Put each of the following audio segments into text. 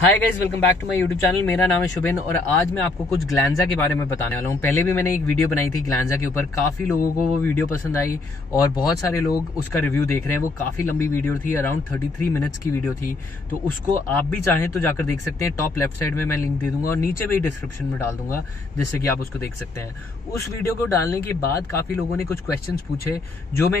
Hi guys welcome back to my YouTube channel मेरा नाम है शुभिन और आज मैं आपको कुछ ग्लैंजा के बारे में बताने वाला हूँ। पहले भी मैंने एक वीडियो बनाई थी ग्लैंजा के ऊपर। काफ़ी लोगों को वो वीडियो पसंद आई और बहुत सारे लोग उसका रिव्यू देख रहे हैं। वो काफ़ी लंबी वीडियो थी अराउंड थर्टी थ्री मिनट्स की वीडियो थी। तो उसको आप भी चाहें तो जाकर देख सकते हैं। टॉप लेफ़्ट साइड में मैं लिंक दे दूँगा और नीचे भी डिस्क्रिप्शन में डाल दूँगा, जिससे कि आप उसको देख सकते हैं। उस वीडियो को डालने के बाद काफ़ी लोगों ने कुछ क्वेश्चन पूछे, जो मैं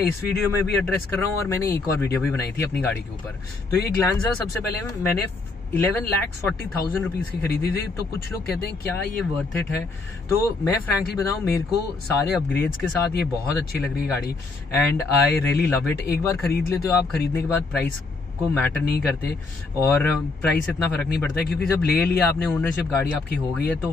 इस वीडियो में भी एड्रेस कर रहा हूँ और मैंने एक और वीडियो भी बनाई थी अपनी गाड़ी के ऊपर। तो ये ग्लैंजा सबसे पहले मैंने eleven lakhs forty thousand rupees की खरीदी थी तो कुछ लोग कहते हैं, क्या ये वर्थ इट है? तो मैं फ्रैंकली बताऊँ, मेरे को सारे अपग्रेड्स के साथ ये बहुत अच्छी लग रही है गाड़ी and I really love it एक बार खरीद लेते हो आप, खरीदने के बाद प्राइस को मैटर नहीं करते, और प्राइस इतना फ़र्क नहीं पड़ता, क्योंकि जब ले लिया आपने ओनरशिप गाड़ी आपकी हो गई है तो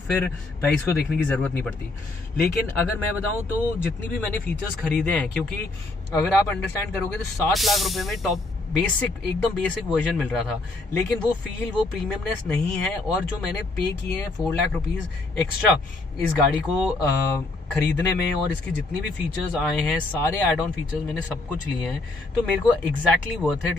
फिर प्राइस को देखने की ज़रूरत नहीं पड़ती। लेकिन अगर मैं बताऊँ तो जितनी भी मैंने फीचर्स खरीदे हैं, क्योंकि अगर आप अंडरस्टैंड करोगे तो सात लाख रुपए में टॉप बेसिक एकदम बेसिक वर्जन मिल रहा था। लेकिन वो फील वो प्रीमियमनेस नहीं है और जो मैंने पे किए हैं फोर लाख रुपीज़ एक्स्ट्रा इस गाड़ी को आ, खरीदने में और इसकी जितनी भी फीचर्स आए हैं सारे एड ऑन फीचर्स मैंने सब कुछ लिए हैं तो मेरे को एग्जैक्टली वर्थ इट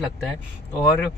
लगता है। और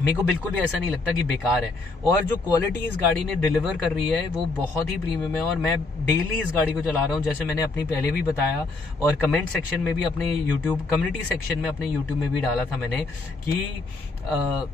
मेरे को बिल्कुल भी ऐसा नहीं लगता कि बेकार है। और जो क्वालिटी इस गाड़ी ने डिलीवर कर रही है वो बहुत ही प्रीमियम है और मैं डेली इस गाड़ी को चला रहा हूँ जैसे मैंने अपनी पहले भी बताया और कमेंट सेक्शन में भी अपने यूट्यूब कम्युनिटी सेक्शन में अपने यूट्यूब में भी डाला था मैंने कि आ,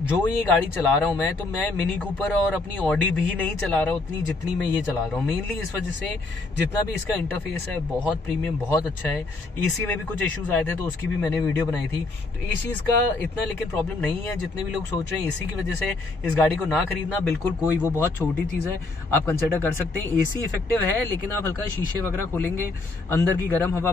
जो ये गाड़ी चला रहा हूँ मैं तो मैं मिनी कूपर और अपनी ऑडी भी नहीं चला रहा, उतनी जितनी मैं ये चला रहा हूँ। मेनली इस वजह से जितना भी इसका इंटरफेस है, बहुत प्रीमियम बहुत अच्छा है। एसी में भी कुछ इश्यूज़ आए थे तो उसकी भी मैंने वीडियो बनाई थी। तो इस चीज़ का इतना लेकिन प्रॉब्लम नहीं है, जितने भी लोग सोच रहे हैं एसी की वजह से इस गाड़ी को ना खरीदना, बिल्कुल कोई, वो बहुत छोटी चीज़ है, आप कंसिडर कर सकते हैं। एसी इफ़ेक्टिव है, लेकिन आप हल्का शीशे वगैरह खोलेंगे, अंदर की गर्म हवा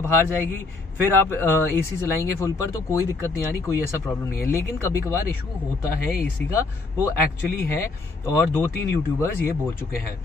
बाहर जाएगी, फिर आप एसी चलाएँगे फुल पर तो कोई दिक्कत नहीं आ रही, कोई ऐसा प्रॉब्लम नहीं है। लेकिन कभी कभार इशू होता है। एसी का वो एक्चुअली है और दो तीन यूट्यूबर्स ये बोल चुके हैं।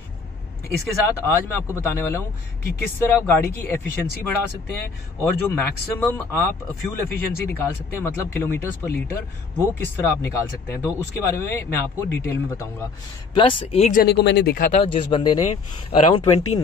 इसके साथ आज मैं आपको बताने वाला हूँ कि किस तरह आप गाड़ी की एफिशिएंसी बढ़ा सकते हैं और जो मैक्सिमम आप फ्यूल एफिशिएंसी निकाल सकते हैं मतलब किलोमीटर्स पर लीटर वो किस तरह आप निकाल सकते हैं। तो उसके बारे में मैं आपको डिटेल में बताऊँगा। प्लस एक जने को मैंने देखा था जिस बंदे ने अराउंड ट्वेंटी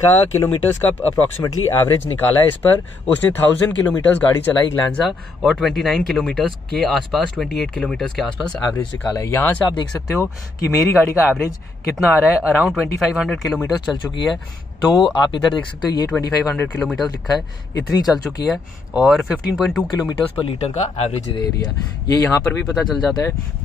का किलोमीटर्स का अप्रोक्सीमेटली एवरेज निकाला है इस पर। उसने थाउज़ेंड किलोमीटर्स गाड़ी चलाई ग्लैंजा और ट्वेंटी किलोमीटर्स के आसपास ट्वेंटी किलोमीटर्स के आसपास एवरेज निकाला है। यहाँ से आप देख सकते हो कि मेरी गाड़ी का एवरेज कितना आ रहा है? अराउंड ट्वेंटी किलोमीटर चल चुकी है। तो आप इधर देख सकते हो, ये 2500 किलोमीटर लिखा है, इतनी चल चुकी है और 15.2 किलोमीटर पर लीटर का एवरेज दे रही है ये यहाँ पर भी पता चल जाता है।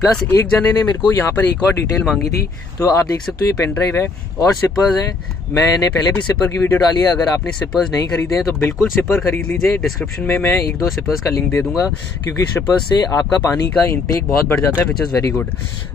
प्लस एक जने ने मेरे को यहाँ पर एक और डिटेल मांगी थी। तो आप देख सकते हो, ये पेन ड्राइव है और सिपर्स हैं। मैंने पहले भी सिपर की वीडियो डाली है, अगर आपने सिपर्स नहीं खरीदे हैं तो बिल्कुल सिपर खरीद लीजिए। डिस्क्रिप्शन में मैं एक दो सिपर्स का लिंक दे दूँगा, क्योंकि सिपर्स से आपका पानी का इंटेक बहुत बढ़ जाता है which is very good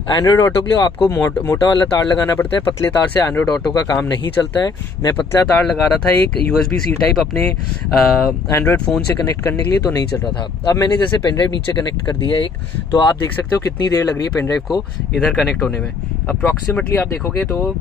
Android auto के लिए आपको मोटा वाला तार लगाना पड़ता है, पतले तार से एंड्रॉइड ऑटो का काम नहीं चलता है। मैं पतला तार लगा रहा था, एक यूएसबी सी टाइप अपने एंड्रॉयड फ़ोन से कनेक्ट करने के लिए तो नहीं चल रहा था। अब मैंने जैसे पेनड्राइव नीचे कनेक्ट कर दिया एक तो आप देख सकते हो कितनी देर लग रही है पेनड्राइव को इधर कनेक्ट होने में। अप्रॉक्सीमेटली आप देखोगे तो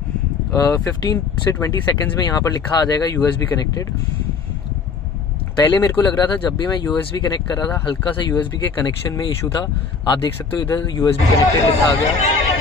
फिफ्टीन से ट्वेंटी सेकेंड्स में यहाँ पर लिखा आ जाएगा यूएसबी कनेक्टेड पहले मेरे को लग रहा था जब भी मैं यूएसबी कनेक्ट कर रहा था, हल्का सा यूएसबी के कनेक्शन में इशू था। आप देख सकते हो इधर यूएसबी कनेक्टेड लिखा आ गया।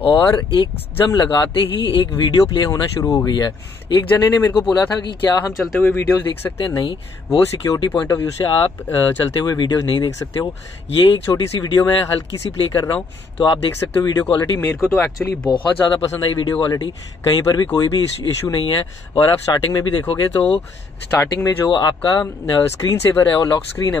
और एक जम लगाते ही एक वीडियो प्ले होना शुरू हो गई है। एक जने ने मेरे को बोला था कि क्या हम चलते हुए वीडियोस देख सकते हैं? नहीं। वो सिक्योरिटी पॉइंट ऑफ़ व्यू से आप चलते हुए वीडियोस नहीं देख सकते हो। ये एक छोटी सी वीडियो मैं हल्की सी प्ले कर रहा हूँ। तो आप देख सकते हो वीडियो क्वालिटी मेरे को तो एक्चुअली बहुत ज़्यादा पसंद आई वीडियो क्वालिटी कहीं पर भी कोई भी इशू नहीं है। और आप स्टार्टिंग में भी देखोगे तो स्टार्टिंग में जो आपका स्क्रीन सेवर है और लॉक स्क्रीन है,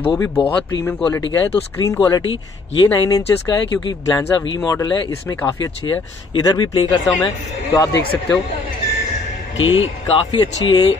वो भी बहुत प्रीमियम क्वालिटी का है। तो स्क्रीन क्वालिटी ये नाइन इंचेस का है क्योंकि ग्लैंजा वी मॉडल है। इसमें काफ़ी अच्छी है। इधर भी प्ले करता हूँ मैं तो आप देख सकते हो कि काफ़ी अच्छी ये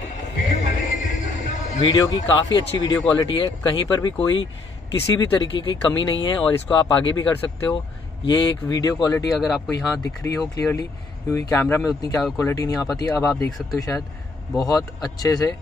वीडियो की, काफ़ी अच्छी वीडियो क्वालिटी है। कहीं पर भी कोई, किसी भी तरीके की कमी नहीं है और इसको आप आगे भी कर सकते हो। ये एक वीडियो क्वालिटी अगर आपको यहाँ दिख रही हो क्लियरली क्योंकि कैमरा में उतनी क्वालिटी नहीं आ पाती, अब आप देख सकते हो शायद। बहुत अच्छे से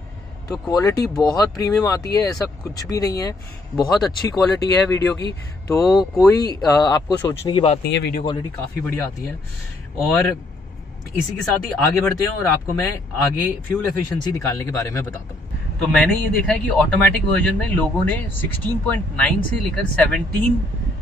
तो क्वालिटी बहुत प्रीमियम आती है, ऐसा कुछ भी नहीं है। बहुत अच्छी क्वालिटी है वीडियो की। तो कोई आपको सोचने की बात नहीं है वीडियो क्वालिटी काफ़ी बढ़िया आती है। और इसी के साथ ही आगे बढ़ते हैं और आपको मैं आगे फ्यूल एफिशिएंसी निकालने के बारे में बताता हूँ। तो मैंने ये देखा है कि ऑटोमेटिक वर्जन में लोगों ने 16.9 से लेकर 17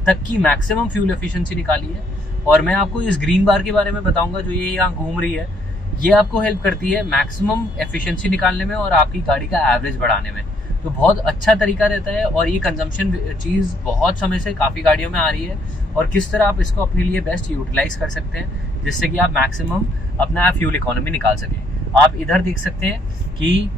तक की मैक्सिमम फ्यूल एफिशिएंसी निकाली है। और मैं आपको इस ग्रीन बार के बारे में बताऊँगा, जो ये यहाँ घूम रही है। ये आपको हेल्प करती है मैक्सिमम एफिशिएंसी निकालने में और आपकी गाड़ी का एवरेज बढ़ाने में। तो बहुत अच्छा तरीका रहता है और ये कंजम्पशन चीज़ बहुत समय से काफ़ी गाड़ियों में आ रही है और किस तरह आप इसको अपने लिए बेस्ट यूटिलाइज कर सकते हैं, जिससे कि आप मैक्सिमम अपना फ्यूल इकोनॉमी निकाल सकें। आप इधर देख सकते हैं कि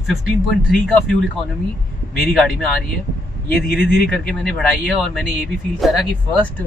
15.3 का फ्यूल इकोनॉमी मेरी गाड़ी में आ रही है। ये धीरे धीरे करके मैंने बढ़ाई है और मैंने ये भी फील करा कि फ़र्स्ट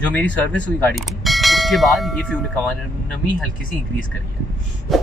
जो मेरी सर्विस हुई गाड़ी की उसके बाद ये फ्यूल इकोनॉमी हल्की सी इंक्रीज करी है।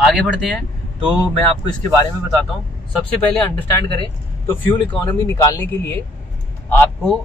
आगे बढ़ते हैं तो मैं आपको इसके बारे में बताता हूँ। सबसे पहले अंडरस्टैंड करें तो फ्यूल इकोनॉमी निकालने के लिए आपको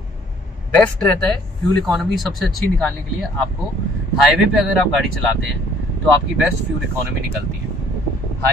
बेस्ट रहता है फ्यूल इकोनॉमी सबसे अच्छी निकालने के लिए आपको हाईवे पे अगर आप गाड़ी चलाते हैं तो आपकी बेस्ट फ्यूल इकोनॉमी निकलती है।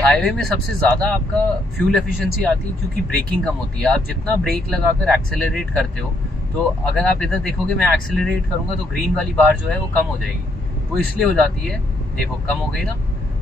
हाईवे में सबसे ज़्यादा आपका फ्यूल एफिशिएंसी आती है क्योंकि ब्रेकिंग कम होती है। आप जितना ब्रेक लगाकर एक्सेलरेट करते हो तो अगर आप इधर देखोगे, मैं एक्सेलरेट करूँगा तो ग्रीन वाली बार जो है, वो कम हो जाएगी। वो इसलिए हो जाती है, देखो, कम हो गई ना?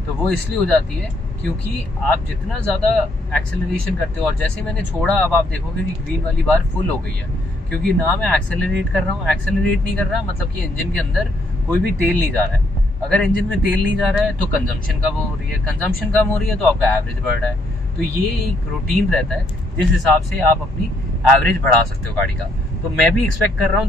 तो वो इसलिए हो जाती है क्योंकि आप जितना ज़्यादा एक्सेलरेशन करते हो, और जैसे मैंने छोड़ा, अब आप देखोगे कि ग्रीन वाली बार फुल हो गई है। क्योंकि ना मैं एक्सेलरेट कर रहा हूँ एक्सेलरेट नहीं कर रहा मतलब कि इंजन के अंदर कोई भी तेल नहीं जा रहा है। अगर इंजन में तेल नहीं जा रहा है तो कंजम्पशन कम हो रही है। कंजम्पशन कम हो रही है तो आपका एवरेज बढ़ रहा है। तो ये एक रूटीन रहता है, जिस हिसाब से आप अपनी एवरेज बढ़ा सकते हो गाड़ी का। तो मैं भी एक्सपेक्ट कर रहा हूँ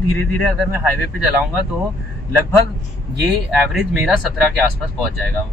धीरे धीरे अगर मैं हाईवे पे चलाऊँगा तो लगभग ये एवरेज मेरा सत्रह के आसपास पहुँच जाएगा।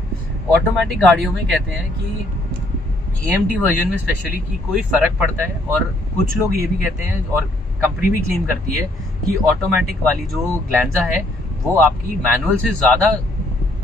ऑटोमेटिक गाड़ियों में कहते हैं कि एम वर्जन में स्पेशली कि कोई फ़र्क पड़ता है और कुछ लोग ये भी कहते हैं और कंपनी भी क्लेम करती है कि ऑटोमेटिक वाली जो ग्लैंजा है, वो आपकी मैनुअल से ज़्यादा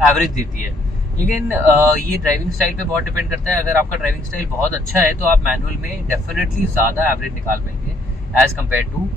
एवरेज देती है। लेकिन ये ड्राइविंग स्टाइल पे बहुत डिपेंड करता है। अगर आपका ड्राइविंग स्टाइल बहुत अच्छा है तो आप मैनुअल में डेफिनेटली ज़्यादा एवरेज निकाल पाएँगे as compared to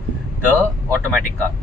the automatic car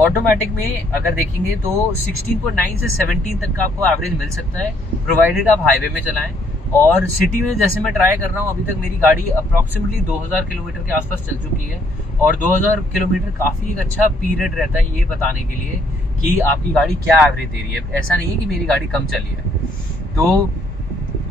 automatic में अगर देखेंगे तो 16.9 से 17 तक का आपको एवरेज मिल सकता है प्रोवाइडेड आप हाईवे में चलाएँ। और सिटी में जैसे मैं ट्राई कर रहा हूँ, अभी तक मेरी गाड़ी अप्रोक्सीमेटली 2000 किलोमीटर के आसपास चल चुकी है। और 2000 किलोमीटर काफ़ी एक अच्छा पीरियड रहता है ये बताने के लिए कि आपकी गाड़ी क्या एवरेज दे रही है। ऐसा नहीं है कि मेरी गाड़ी कम चली है। तो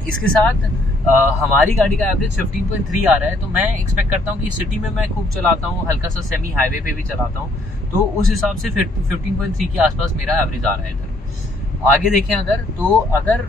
इसके साथ आ, हमारी गाड़ी का एवरेज 15.3 आ रहा है तो मैं एक्सपेक्ट करता हूँ कि सिटी में मैं खूब चलाता हूँ हल्का सा सेमी हाईवे पे भी चलाता हूँ तो उस हिसाब से 15.3 के आसपास मेरा एवरेज आ रहा है इधर। आगे देखें अगर तो अगर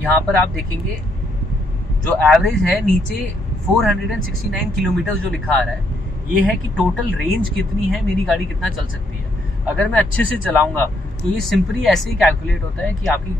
यहाँ पर आप देखेंगे जो एवरेज है नीचे 469 किलोमीटर जो लिखा आ रहा है ये है कि टोटल रेंज कितनी है मेरी गाड़ी कितना चल सकती है। अगर मैं अच्छे से चलाऊँगा तो ये सिंपली ऐसे ही कैलकुलेट होता है कि आपकी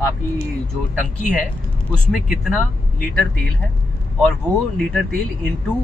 आपकी जो टंकी है उसमें कितना लीटर तेल है और वो लीटर तेल into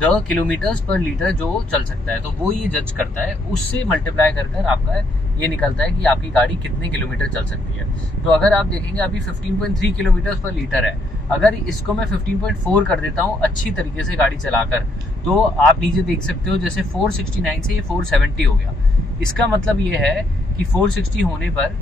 the kilometres per litre जो चल सकता है। तो वो ये जज करता है, उससे मल्टीप्लाई कर कर आपका ये निकलता है कि आपकी गाड़ी कितने किलोमीटर चल सकती है। तो अगर आप देखेंगे, अभी 15.3 किलोमीटर पर लीटर है। अगर इसको मैं 15.4 कर देता हूँ अच्छी तरीके से गाड़ी चलाकर तो आप नीचे देख सकते हो, जैसे 469 से ये 470 हो गया। इसका मतलब ये है कि 460 होने पर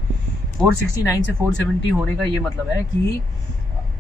469 से 470 होने का ये मतलब है कि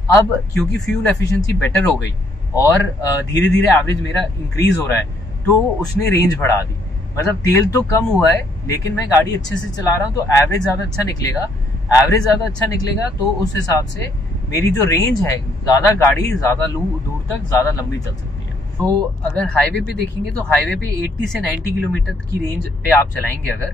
अब क्योंकि फ्यूल एफिशिएंसी बेटर हो गई और धीरे धीरे एवरेज मेरा इंक्रीज हो रहा है तो उसने रेंज बढ़ा दी। मतलब तेल तो कम हुआ है, लेकिन मैं गाड़ी अच्छे से चला रहा हूँ तो एवरेज ज़्यादा अच्छा निकलेगा। एवरेज ज़्यादा अच्छा निकलेगा तो उस हिसाब से मेरी जो रेंज है, ज़्यादा गाड़ी ज़्यादा दूर तक ज़्यादा लंबी चल सकती है। तो अगर हाईवे पे देखेंगे तो हाईवे पे 80 से 90 किलोमीटर की रेंज पे आप चलाएँगे अगर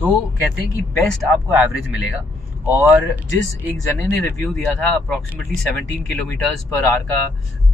तो कहते हैं कि बेस्ट आपको एवरेज मिलेगा। और जिस एक जने ने रिव्यू दिया था अप्रोक्सीमेटली 17 किलोमीटर्स पर आर का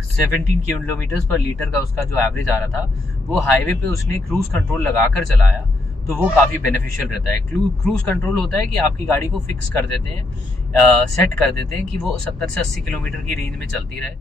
17 किलोमीटर्स पर लीटर का उसका जो एवरेज आ रहा था, वो हाईवे पे उसने क्रूज कंट्रोल लगाकर चलाया तो वो काफ़ी बेनिफिशियल रहता है। क्रूज कंट्रोल होता है कि आपकी गाड़ी को फिक्स कर देते हैं सेट कर देते हैं कि वो 70 से 80 किलोमीटर की रेंज में चलती रहे।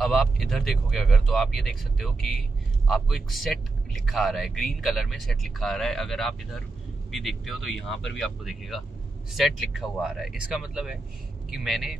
अब आप इधर देखोगे अगर तो आप ये देख सकते हो कि आपको एक सेट लिखा आ रहा है ग्रीन कलर में सेट लिखा आ रहा है। अगर आप इधर भी देखते हो तो यहाँ पर भी आपको देखेगा। सेट लिखा हुआ आ रहा है। इसका मतलब है कि मैंने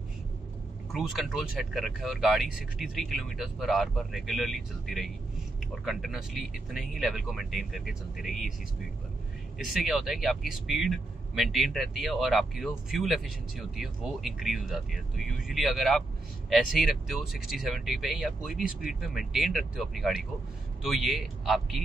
क्रूज कंट्रोल सेट कर रखा है और गाड़ी 63 किलोमीटर पर आर पर रेगुलरली चलती रहेगी और कंटिन्यूसली इतने ही लेवल को मेंटेन करके चलती रहेगी इसी स्पीड पर। इससे क्या होता है कि आपकी स्पीड मेंटेन रहती है और आपकी जो फ्यूल एफिशिएंसी होती है, वो इंक्रीज हो जाती है। तो यूजुअली अगर आप ऐसे ही रखते हो 60 70 पे या कोई भी स्पीड पे मेंटेन रखते हो अपनी गाड़ी को तो ये आपकी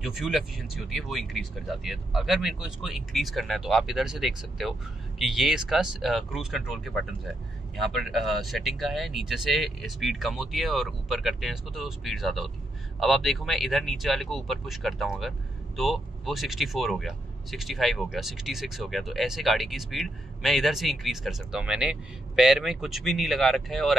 जो फ्यूल एफिशिएंसी होती है, वो इंक्रीज कर जाती है। तो अगर मेरे को इसको इंक्रीज करना है तो आप इधर से देख सकते हो कि ये इसका क्रूज कंट्रोल के बटन है। यहाँ पर सेटिंग का है, नीचे से स्पीड कम होती है और ऊपर करते हैं इसको तो स्पीड ज़्यादा होती है। अब आप देखो, मैं इधर नीचे वाले को ऊपर पुश करता हूँ अगर तो वो 64 हो गया 65 हो गया 66 हो गया। तो ऐसे गाड़ी की स्पीड मैं इधर से इंक्रीज कर सकता हूँ। मैंने पैर में कुछ भी नहीं लगा रखा है और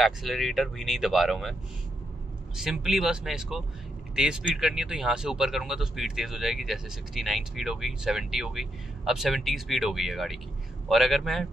एक्सेलरेटर भी नहीं दबा रहा हूँ मैं। सिंपली बस मैं इसको तेज स्पीड करनी है तो यहाँ से ऊपर करूँगा तो स्पीड तेज हो जाएगी, जैसे 69 स्पीड हो गई 70 हो गई। अब 70 स्पीड हो गई है गाड़ी की। और अगर मैं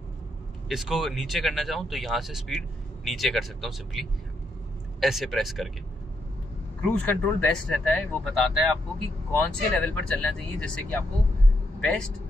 इसको नीचे करना चाहूँ तो यहाँ से स्पीड नीचे कर सकता हूँ सिंपली ऐसे प्रेस करके। क्रूज कंट्रोल बेस्ट रहता है, वो बताता है आपको कि कौन से लेवल पर चलना चाहिए जिससे कि आपको बेस्ट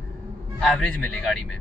एवरेज मिले गाड़ी में।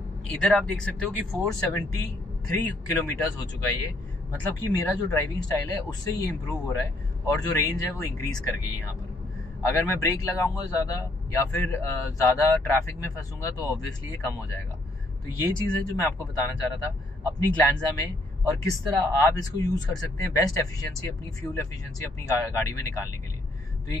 इधर आप देख सकते हो कि 473 किलोमीटर हो चुका है ये। मतलब कि मेरा जो ड्राइविंग स्टाइल है, उससे ये इम्प्रूव हो रहा है। और जो रेंज है वो इंक्रीज कर गई यहाँ पर। अगर मैं ब्रेक लगाऊँगा ज़्यादा या फिर ज़्यादा ट्रैफ़िक में फंसूँगा तो ऑब्वियसली ये कम हो जाएगा। तो ये चीज़ है जो मैं आपको बताना चाह रहा था, अपनी ग्लैंजा में और किस तरह आप इसको यूज़ कर सकते हैं बेस्ट एफिशिएंसी अपनी फ्यूल एफिशिएंसी अपनी गाड़ी में निकालने के लिए। तो ये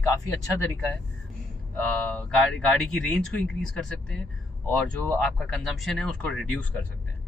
काफ़ी अच्छा तरीका है। गाड़ी गाड़ी की रेंज को इंक्रीज कर सकते हैं और जो आपका कंजम्पशन है उसको रिड्यूस कर सकते हैं।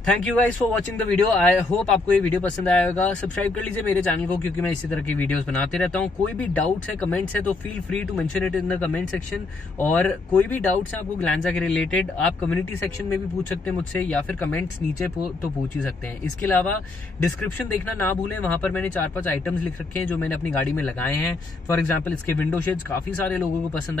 Thank you guys for watching the video I hope आपको ये वीडियो पसंद आया होगा। सब्सक्राइब कर लीजिए मेरे चैनल को क्योंकि मैं इसी तरह की वीडियोस बनाते रहता हूँ। कोई भी डाउट्स है कमेंट्स है तो feel free to mention it in the comment section और कोई भी डाउट्स है आपको ग्लैंजा के रिलेटेड आप कम्युनिटी सेक्शन में भी पूछ सकते हैं मुझसे या फिर कमेंट्स नीचे तो पूछ ही सकते हैं। इसके अलावा डिस्क्रिप्शन देखना ना भूलें। वहाँ पर मैंने चार पाँच आइटम्स लिख रखे हैं जो मैंने अपनी गाड़ी में लगाए हैं। फॉर एग्ज़ाम्पल इसके विंडो शेड्स काफ़ी सारे लोगों को पसंद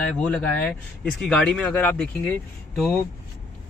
आए, वो लगाया है। इसकी गाड़ी में अगर आप देखेंगे तो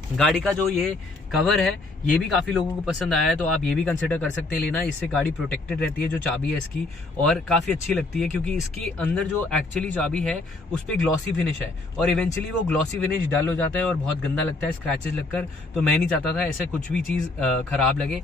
गाड़ी का जो ये कवर है, ये भी काफ़ी लोगों को पसंद आया है तो आप ये भी कंसिडर कर सकते हैं लेना। इससे गाड़ी प्रोटेक्टेड रहती है, जो चाबी है इसकी, और काफ़ी अच्छी लगती है, क्योंकि इसके अंदर जो एक्चुअली चाबी है, उस पर ग्लॉसी फिनिश है, और इवेंचुअली वो ग्लॉसी फिनिश डल हो जाता है और बहुत गंदा लगता है स्क्रैचेज लगकर। तो मैं नहीं चाहता था ऐसे कुछ भी चीज़ खराब लगे।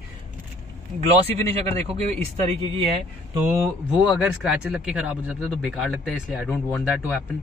ग्लॉसी फिनिश अगर देखोगे, इस तरीके की है तो वो अगर स्क्रैचेज लग के खराब हो जाता है तो बेकार लगता है, इसलिए I don't want that to happen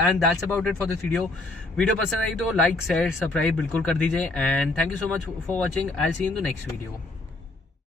and that's about it for this video video पसंद आई तो लाइक शेयर सब्सक्राइब बिल्कुल कर दीजिए and thank you so much for watching I see in the next video